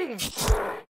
Hmm.